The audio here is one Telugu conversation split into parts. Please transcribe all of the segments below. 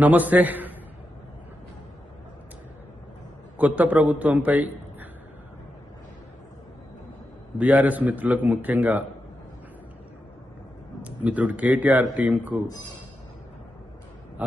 నమస్తే. కొత్త ప్రభుత్వంపై బీఆర్ఎస్ మిత్రులకు ముఖ్యంగా మిత్రుడు కేటీఆర్ టీంకు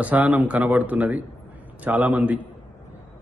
అసహనం కనబడుతున్నది చాలామంది.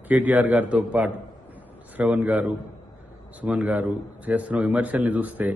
కేటీఆర్ గారితో పాటు శ్రవణ్ గారు సుమన్ గారు చేస్తున్న విమర్శల్ని చూస్తే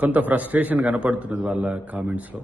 కొంత ఫ్రస్ట్రేషన్ కనపడుతున్నది వాళ్ళ కామెంట్స్లో.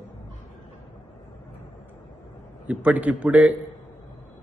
ఇప్పటికిప్పుడే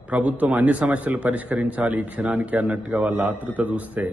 ప్రభుత్వం అన్ని సమస్యలు పరిష్కరించాలి ఈ క్షణానికి అన్నట్టుగా వాళ్ళ ఆతృత చూస్తే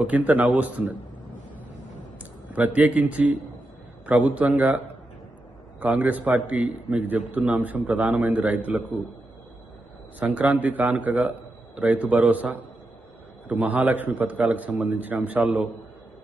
ఒకంత నవ్వు వస్తున్నది ప్రత్యేకించి ప్రభుత్వంగా కాంగ్రెస్ పార్టీ మీకు చెప్తున్న అంశం ప్రధానమైనది రైతులకు. సంక్రాంతి కానుకగా రైతు భరోసా ఇటు మహాలక్ష్మి పథకాలకు సంబంధించిన అంశాల్లో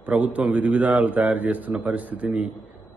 ప్రభుత్వం విధి విధానాలు తయారు చేస్తున్న పరిస్థితిని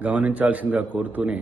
గమనించాల్సిందిగా కోరుతూనే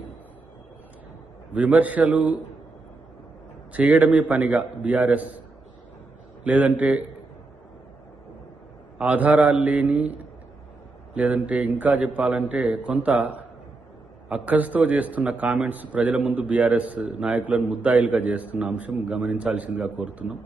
విమర్శలు చేయడమే పనిగా బీఆర్ఎస్ లేదంటే ఆధారాలు లేని లేదంటే ఇంకా చెప్పాలంటే కొంత అక్కసుతో చేస్తున్న కామెంట్స్ ప్రజల ముందు బీఆర్ఎస్ నాయకులను ముద్దాయిలుగా చేస్తున్న అంశం గమనించాల్సిందిగా కోరుతున్నాం.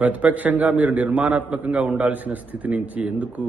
ప్రతిపక్షంగా మీరు నిర్మాణాత్మకంగా ఉండాల్సిన స్థితి నుంచి ఎందుకు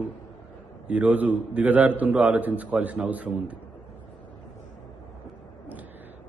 ఈరోజు దిగజారుతుండో ఆలోచించుకోవాల్సిన అవసరం ఉంది.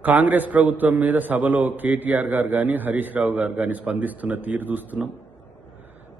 కాంగ్రెస్ ప్రభుత్వం మీద సభలో కేటీఆర్ గారు కానీ హరీష్ రావు గారు కానీ స్పందిస్తున్న తీరు చూస్తున్నాం.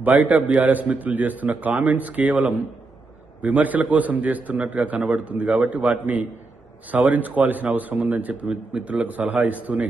బయట బీఆర్ఎస్ మిత్రులు చేస్తున్న కామెంట్స్ కేవలం విమర్శల కోసం చేస్తున్నట్టుగా కనబడుతుంది కాబట్టి వాటిని సవరించుకోవాల్సిన అవసరం ఉందని చెప్పి మిత్రులకు సలహా ఇస్తూనే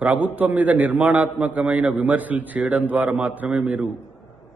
ప్రభుత్వం మీద నిర్మాణాత్మకమైన విమర్శలు చేయడం ద్వారా మాత్రమే మీరు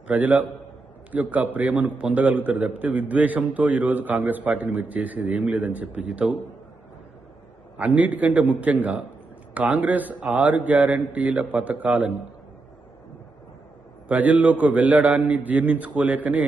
ప్రజల యొక్క ప్రేమను పొందగలుగుతారు తప్పితే విద్వేషంతో ఈరోజు కాంగ్రెస్ పార్టీని మీరు చేసేది ఏం లేదని చెప్పి హితవు. అన్నిటికంటే ముఖ్యంగా కాంగ్రెస్ ఆరు గ్యారంటీల పథకాలను ప్రజల్లోకి వెళ్ళడాన్ని జీర్ణించుకోలేకనే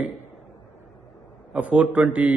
ఫోర్ ట్వంటీ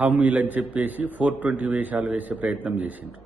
హామీలని చెప్పేసి ఫోర్ ట్వంటీ వేషాలు వేసే ప్రయత్నం చేసిండ్రు.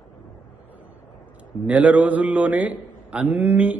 నెల రోజుల్లోనే అన్ని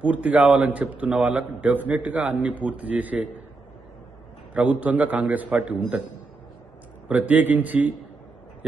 పూర్తి కావాలని చెప్తున్న వాళ్ళకు డెఫినెట్గా అన్ని పూర్తి చేసే ప్రభుత్వంగా కాంగ్రెస్ పార్టీ ఉంటుంది. ప్రత్యేకించి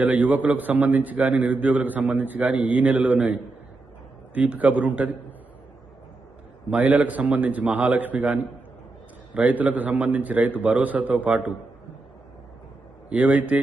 ఇలా యువకులకు సంబంధించి కానీ నిరుద్యోగులకు సంబంధించి కానీ ఈ నెలలోనే తీపి కబురు ఉంటుంది. మహిళలకు సంబంధించి మహాలక్ష్మి కానీ రైతులకు సంబంధించి రైతు భరోసాతో పాటు ఏవైతే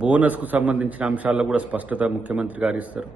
బోనస్కు సంబంధించిన అంశాల్లో కూడా స్పష్టత ముఖ్యమంత్రి గారు ఇస్తారు.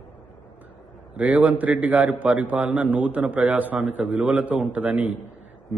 రేవంత్ రెడ్డి గారి పరిపాలన నూతన ప్రజాస్వామిక విలువలతో ఉంటుందని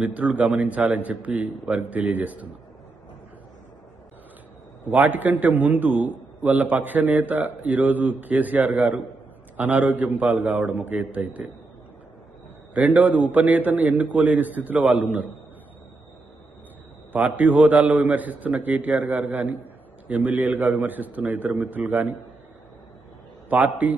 మిత్రులు గమనించాలని చెప్పి వారికి తెలియజేస్తున్నాం. వాటికంటే ముందు వాళ్ళ పక్షనేత ఈరోజు కేసీఆర్ గారు అనారోగ్యం పాలు కావడం ఒక ఎత్తు అయితే. రెండవది ఉపనేతను ఎన్నుకోలేని స్థితిలో వాళ్ళు ఉన్నారు. పార్టీ హోదాల్లో విమర్శిస్తున్న కేటీఆర్ గారు కానీ ఎమ్మెల్యేలుగా విమర్శిస్తున్న ఇతర మిత్రులు కానీ పార్టీ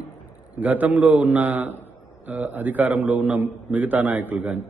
గతంలో ఉన్న అధికారంలో ఉన్న మిగతా నాయకులు కానీ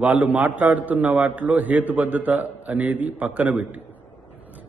వాళ్ళు మాట్లాడుతున్న వాటిలో హేతుబద్ధత అనేది పక్కన పెట్టి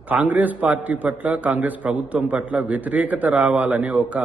కాంగ్రెస్ పార్టీ పట్ల కాంగ్రెస్ ప్రభుత్వం పట్ల వ్యతిరేకత రావాలనే ఒక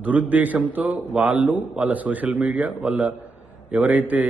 దురుద్దేశంతో వాళ్ళు వాళ్ళ సోషల్ మీడియా వాళ్ళ ఎవరైతే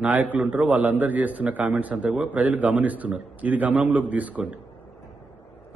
నాయకులు ఉంటారో వాళ్ళందరూ చేస్తున్న కామెంట్స్ అంతా కూడా ప్రజలు గమనిస్తున్నారు. ఇది గమనంలోకి తీసుకోండి.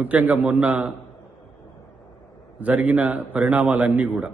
ముఖ్యంగా మొన్న జరిగిన పరిణామాలన్నీ కూడా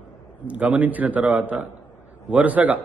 గమనించిన తర్వాత వరుసగా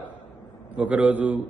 ఒకరోజు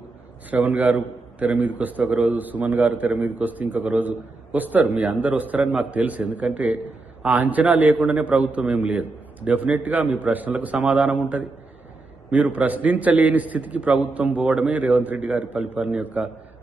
శ్రవణ్ గారు తెర మీదకి వస్తే ఒకరోజు సుమన్ గారు తెర మీదకి వస్తే ఇంకొక రోజు వస్తారు. మీ అందరు వస్తారని మాకు తెలుసు. ఎందుకంటే ఆ అంచనా లేకుండానే ప్రభుత్వం ఏం లేదు. డెఫినెట్గా మీ ప్రశ్నలకు సమాధానం ఉంటుంది. మీరు ప్రశ్నించలేని స్థితికి ప్రభుత్వం పోవడమే రేవంత్ రెడ్డి గారి పరిపాలన యొక్క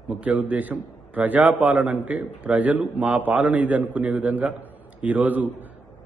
ముఖ్య ఉద్దేశం. ప్రజాపాలన అంటే ప్రజలు మా పాలన ఇది అనుకునే విధంగా ఈరోజు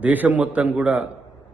దేశం మొత్తం కూడా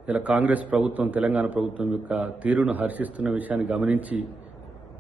ఇలా కాంగ్రెస్ ప్రభుత్వం తెలంగాణ ప్రభుత్వం యొక్క తీరును హర్షిస్తున్న విషయాన్ని గమనించి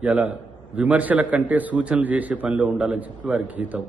ఇలా విమర్శల కంటే సూచనలు చేసే పనిలో ఉండాలని చెప్పి వారికి హితం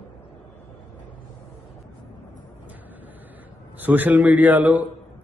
సోషల్ మీడియాలో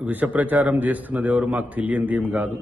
విష ప్రచారం చేస్తున్నది ఎవరు మాకు తెలియంది ఏం కాదు.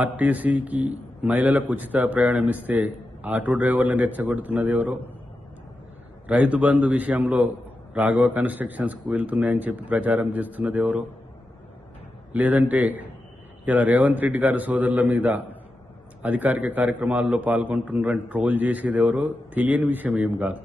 ఆర్టీసీకి మహిళలకు ఉచిత ప్రయాణం ఇస్తే ఆటో డ్రైవర్లను రెచ్చగొడుతున్నది ఎవరో. రైతు బంధు విషయంలో రాఘవ కన్స్ట్రక్షన్స్కు వెళ్తున్నాయని చెప్పి ప్రచారం చేస్తున్నది ఎవరో. లేదంటే ఇలా రేవంత్ రెడ్డి గారి సోదరుల మీద అధికారిక కార్యక్రమాల్లో పాల్గొంటున్నారని ట్రోల్ చేసేది ఎవరో తెలియని విషయం ఏం కాదు.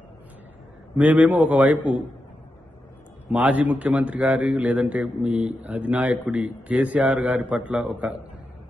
మేమేమో ఒకవైపు మాజీ ముఖ్యమంత్రి గారి లేదంటే మీ అధినాయకుడి కేసీఆర్ గారి పట్ల ఒక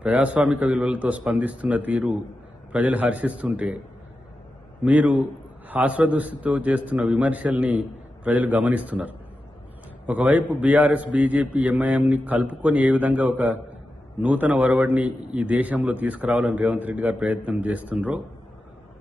ప్రజాస్వామిక విలువలతో స్పందిస్తున్న తీరు ప్రజలు హర్షిస్తుంటే మీరు హాస్వదృష్టితో చేస్తున్న విమర్శల్ని ప్రజలు గమనిస్తున్నారు. ఒకవైపు బీఆర్ఎస్ బీజేపీ ఎంఐఎంని కలుపుకొని ఏ విధంగా ఒక నూతన ఒరవడిని ఈ దేశంలో తీసుకురావాలని రేవంత్ రెడ్డి గారు ప్రయత్నం చేస్తున్నారో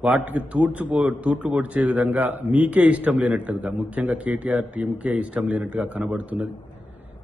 వాటికి తూడ్చిపో తూట్లు పొడిచే విధంగా మీకే ఇష్టం లేనట్టుగా ముఖ్యంగా కేటీఆర్ టీంకే ఇష్టం లేనట్టుగా కనబడుతున్నది.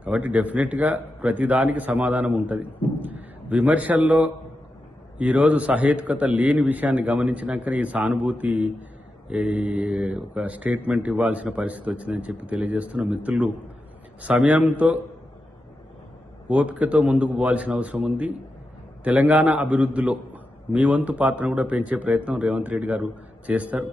కాబట్టి డెఫినెట్గా ప్రతిదానికి సమాధానం ఉంటుంది. విమర్శల్లో ఈరోజు సహేతుకత లేని విషయాన్ని గమనించినాకనే ఈ సానుభూతి ఒక స్టేట్మెంట్ ఇవ్వాల్సిన పరిస్థితి వచ్చిందని చెప్పి తెలియజేస్తున్న మిత్రులు సమయంతో ఓపికతో ముందుకు పోవాల్సిన అవసరం ఉంది. తెలంగాణ అభివృద్ధిలో మీ వంతు పాత్రను కూడా పెంచే ప్రయత్నం రేవంత్ రెడ్డి గారు చేస్తారు.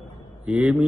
ఏమీ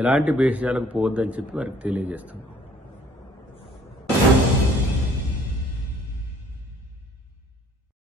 ఎలాంటి భేషజాలకు పోవద్దని చెప్పి వారికి తెలియజేస్తున్నాం.